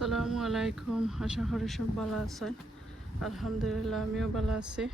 আসসালামু আলাইকুম। আশা করি সব ভালো আছেন। আলহামদুলিল্লাহ, আমিও ভালো আছি।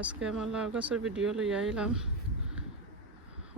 আজকে আমার লাউ গাছের ভিডিও লইয়া আইলাম।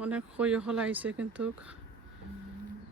অনেক খই হল আইছে, কিন্তু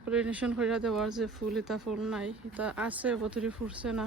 পলিনেশন কইরা দেওয়ার যে ফুল এটা ফুল নাই। এটা আছে, বতরি ফুটছে না।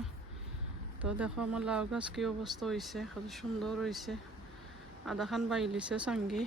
তো দেখো আমার লাউ গাছ কি অবস্থা হয়েছে কত সুন্দর হয়েছে আধা খান বাইলিছে, চাঙ্গি।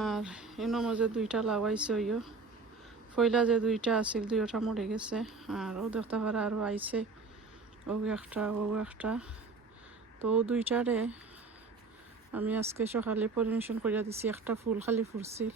আর এর মাঝে দুইটা লাউ আইছে ওইও ফইলা যে দুইটা আছিল, দুইটা মরে গেছে। আর ও দেখতে পারে আরও আইছে, ও একটা ও একটা। তো ও দুইটারে আমি আজকে সকালে পলিনেশন করিয়া দিছি, একটা ফুল খালি ফুটছিল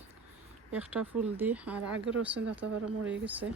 একটা ফুল দি, আর আগের রসুন দেখতে পারে মরে গেছে।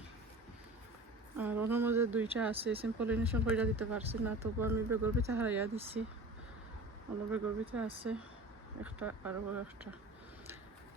আর ওর মধ্যে দুইটা আছে পলিনেশন করিয়া দিতে পারছি না, তবু আমি বেগর পিঠা হারাইয়া দিছি। অন্য বেগর পিঠা আছে, একটা আর ও একটা।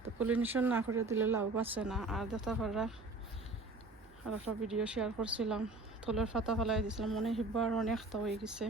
তো পলিনেশন না করে দিলে লাভ আছে না। আর দেখা করা আর একটা ভিডিও শেয়ার করছিলাম। থলের ফাতা ফেলাই দিছিলাম, মনে হিব্বার অনেকটা হয়ে গেছে।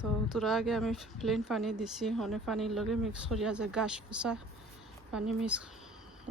তো তোরা আগে আমি প্লেন পানি দিছি অনেক পানির লগে মিক্স করিয়া যে গাছ ফোসা পানি মিক্স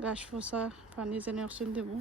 গাছ ফোসা পানি যেনে অক্সিজেন দেবো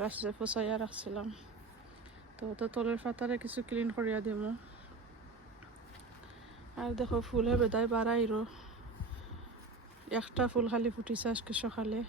গাছ যে ফোসাইয়া রাখছিলাম। তো তো তলের ফাতারে কিছু ক্লিন করিয়া দেবো আর দেখো ফুলে বেদায় বাড়াইরো। একটা ফুল খালি ফুটিছে আজকে সকালে।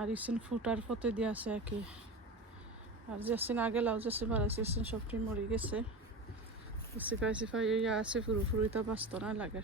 আর ইসিন ফুটার ফতে দিয়ে আছে আর কি। আর যেসিন আগে লাউ যেসিন বাড়াইছে ইসিন সবটি মরি গেছে। সিফাই সিফাই ইয়া আছে, ফুরু ফুরুইতা বাঁচত না লাগে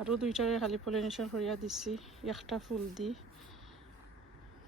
আরও দুইটারে খালি পলিনেশন করিয়া দিছি, একটা ফুল দি।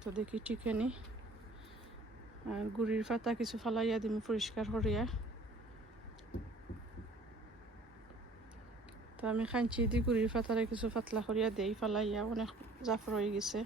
তো দেখি টিকেনি আর গুড়ির পাতা কিছু ফালাইয়া দিম পরিষ্কার করিয়া। তো আমি খাঞ্চি দি গুড়ির পাতারে কিছু পাতলা করিয়া দেই ফালাইয়া অনেক জাফর হয়ে গেছে।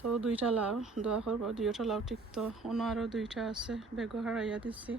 তো দুইটা লাউ দোয়া করব দুইটা লাউ টিকতো অন্য আরও দুইটা আছে। বেগো হারাইয়া দিছি।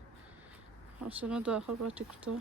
অপশনও দোয়া করব টিকতো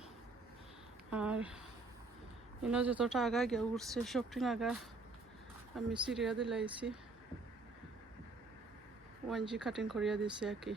আর ইনো যতটা আগা গিয়ে উঠছে সবটি আগা আমি সিরিয়া দিলাইছি। ওয়ান জি কাটিং করিয়া দিছি আর কি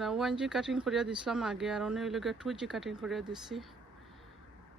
না ওয়ান জি কাটিং করিয়া দিছিলাম আগে, আর অনেক লোক টু জি কাটিং করিয়া দিছি।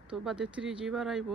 তো বাদে থ্রি জি বাড়াইব।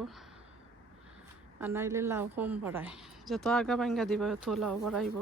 আর নাইলে লাউ কম বাড়ায়। যত আগা ভাঙ্গা দিবা, তত লাউ বাড়াইব।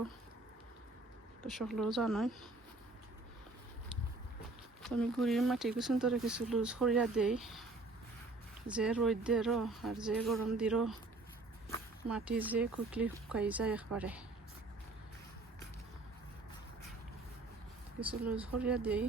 তো সকলেও জানাই। তো আমি গুড়ির মাটি কিছু তোরে কিছু লুজ করিয়া দেই। যে রোদ দের, আর যে গরম দির, মাটি যে কুকলি শুকাই যায় একবারে। কিছু লুজ করিয়া দেই।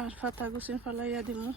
আর ফাতা গুছিন ফালাইয়া দিমু।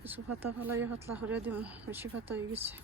কিছু ফাতা ফালাইয়া পাতলা করিয়া দিমু, বেশি ফাতা হয়ে গেছে।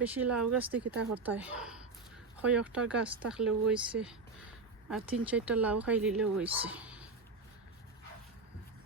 বেশি লাউ গাছ দেখি তা হতায় কয়েকটা গাছ থাকলেও হয়েছে আর তিন চারটা লাউ খাই দিলেও হয়েছে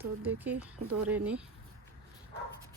তো দেখি, ধরে নি।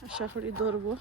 আশা করি ধরবো।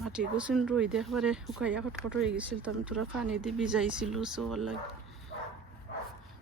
মাটি গুছিন রই দেখবারে শুকাইয়া খটখট হয়ে গেছিল, তো আমি তোরা পানি দিয়ে ভিজাইছিল ভালো লাগে।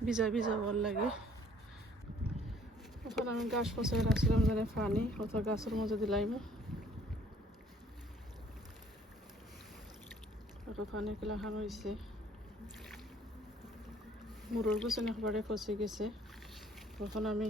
ভিজা ভিজা ভালো লাগে। ওখানে আমি গাছ পচাই রাখছিলাম জানে পানি কত গাছের মধ্যে দিলাইমু। আরও পানি কিলা খান হয়েছে মুরুর গুছন একবারে ফসে গেছে। তখন আমি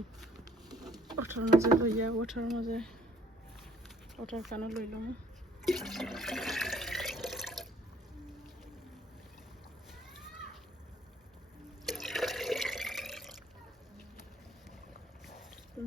ওঠার মাঝে লইয়া ওঠার মাঝে ওঠার কানে লইলাম।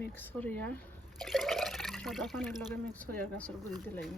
মিক্স করিয়া, সাদা পানির লগে মিক্স করিয়া গাছের গুড়ি দিলাম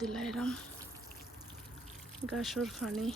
দিলাইরাম গাছর ফানি।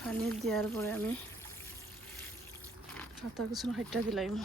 পানি দেওয়ার পরে আমি পাতা কিছু হাইটা দিলাম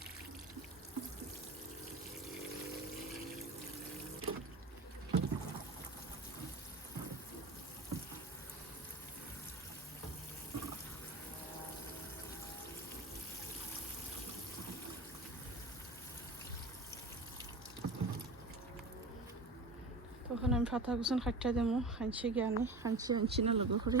তখন আমি ফাতা কুসুন খাটটা দেবো হাঁচি জ্ঞানে হাঁচি হাঁচি না লগে করি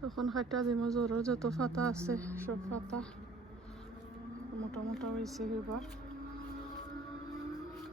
তখন খাটটা দেবো জোরও যত ফাতা আছে সব ফাতা মোটা মোটা হয়েছে এবার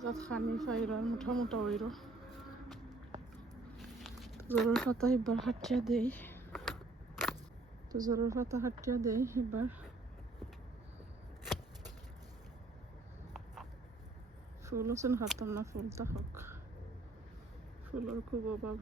যাত খানি ফাইর মোটা মোটা হইর জোরের পাতা এবার হাটিয়া দেই। তো জোরের পাতা হাটিয়া দেই এবার ফুল হচ্ছেন হাতাম না ফুলটা হোক। ফুলের খুব অভাব।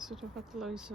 ছোটো পাতলা হয়েছে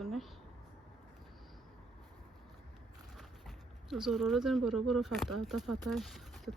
জোরের যেন বড় বড় ফাতা হাতা ফাতায়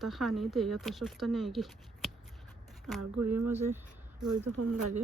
তা খানি দেয় এত সপ্তাহ নেই কি আর গুড়ির মাঝে রোদ কম লাগে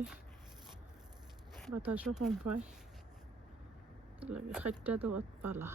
বাতাসও কম পায় লাগে খাইটা দেওয়াত পালা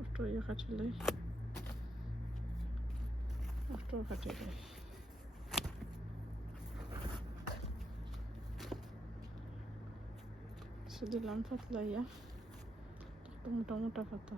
অটো কাটিলে অটো কাটিলে কিছু দিলাম পাতলাইয়া একটু মোটা মোটা পাতা।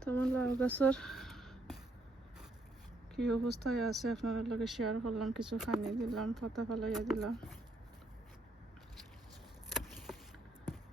তেমন লাউ গাছের কি অবস্থায় আছে? আপনাদের লগে শেয়ার করলাম, কিছু খানি দিলাম, পাতা ফালাইয়া দিলাম।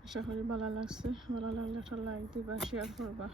আশা করি ভালো লাগছে। ভালো লাগলে একটা লাইক দিবা শেয়ার করবা।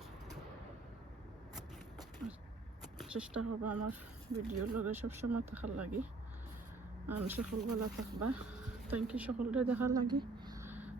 চেষ্টা করবা আমার ভিডিওর লগে সবসময় থাকার লাগে। সকল ভালো থাকবা। থ্যাংক ইউ সকলটা দেখার লাগে।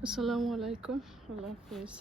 আসসালামু আলাইকুম। আল্লাহ হাফিজ।